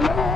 Yeah.